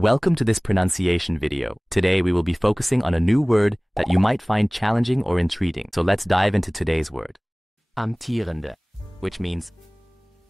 Welcome to this pronunciation video. Today we will be focusing on a new word that you might find challenging or intriguing. So let's dive into today's word. Amtierende, which means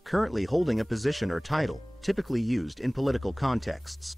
currently holding a position or title, typically used in political contexts.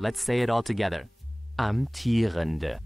Let's say it all together. Amtierende.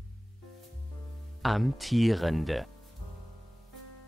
Amtierende.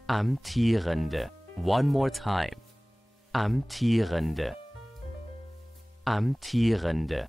Amtierende. One more time. Amtierende. Amtierende.